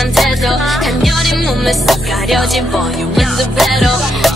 상태도 간열린 몸에서 가려진 볼륨은 두 배로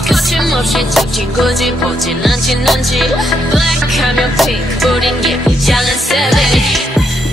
거침없이 찍힌 굳이 보진 않진 않지. 블랙하면 핑크 우린 예쁘장한 savage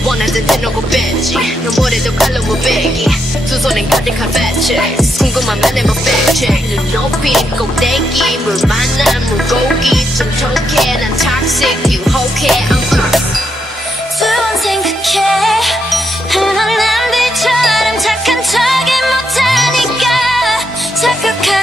원하는 대놓고 뺐지. 넌 뭐래도 칼로고 배기. 두 손엔 가득한 배치 궁금하면 해봐 팩check. 눈높이 꼭대기. 물 만나 물고기. 좀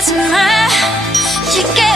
smile you get.